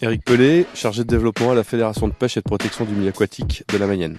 Eric Pelé, chargé de développement à la Fédération de pêche et de protection du milieu aquatique de la Mayenne.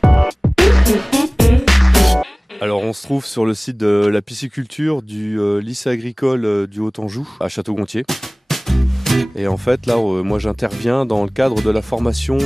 Alors on se trouve sur le site de la pisciculture du euh, lycée agricole euh, du Haut-Anjou à Château-Gontier. Et en fait là euh, moi j'interviens dans le cadre de la formation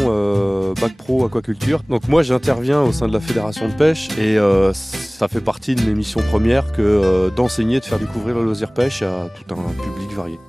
Bac Pro Aquaculture. Donc moi j'interviens au sein de la fédération de pêche et ça fait partie de mes missions premières que d'enseigner, de faire découvrir le loisir pêche à tout un public varié.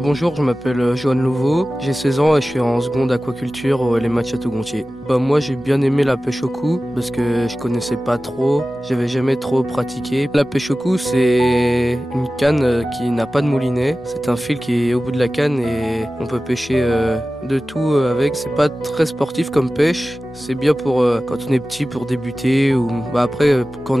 Bonjour, je m'appelle euh, Johan Louveau, j'ai 16 ans et je suis en seconde aquaculture au de Château-Gontier. Bah, moi j'ai bien aimé la pêche au cou parce que je connaissais pas trop, j'avais jamais trop pratiqué. La pêche au cou c'est une canne euh, qui n'a pas de moulinet, c'est un fil qui est au bout de la canne et on peut pêcher euh, de tout avec. C'est pas très sportif comme pêche, c'est bien pour quand on est petit pour débuter ou bah, après quand on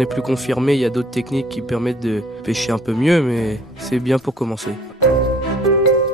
est plus confirmé il y a d'autres techniques qui permettent de pêcher un peu mieux mais c'est bien pour commencer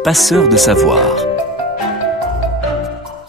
passeur de savoir.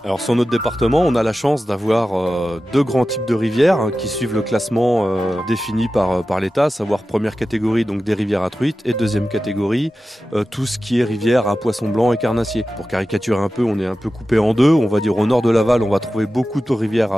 Alors sur notre département, on a la chance d'avoir euh, deux grands types de rivières hein, qui suivent le classement euh, défini par, euh, par l'État, à savoir première catégorie donc des rivières à truites et deuxième catégorie tout ce qui est rivière à poissons blancs et carnassiers. Pour caricaturer un peu, on est un peu coupé en deux. On va dire au nord de Laval, on va trouver beaucoup de rivières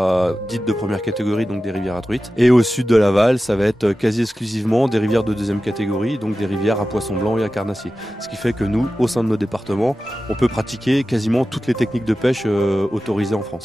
dites de première catégorie, donc des rivières à truites. Et au sud de Laval, ça va être quasi exclusivement des rivières de deuxième catégorie, donc des rivières à poissons blancs et à carnassiers. Ce qui fait que nous, au sein de nos départements, on peut pratiquer quasiment toutes les techniques de pêche euh, autorisé en France.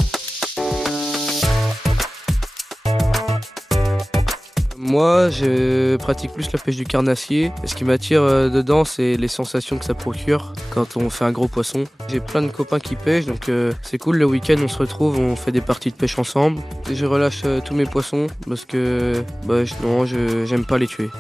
Moi, je pratique plus la pêche du carnassier. ce qui m'attire euh, dedans, c'est les sensations que ça procure quand on fait un gros poisson. J'ai plein de copains qui pêchent, donc euh, c'est cool. Le week-end, on se retrouve, on fait des parties de pêche ensemble. Et je relâche tous mes poissons parce que bah, non, j'aime pas les tuer.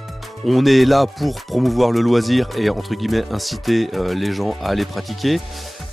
On est là pour promouvoir le loisir et entre guillemets inciter les gens à les pratiquer.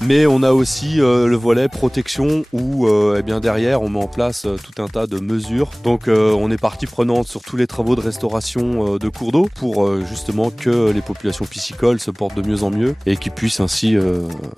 Mais on a aussi euh, le volet protection où euh, eh bien derrière on met en place euh, tout un tas de mesures. Donc on est partie prenante sur tous les travaux de restauration de cours d'eau pour justement que les populations piscicoles se portent de mieux en mieux et qu'ils puissent ainsi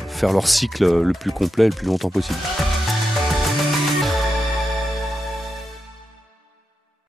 faire leur cycle le plus complet et le plus longtemps possible.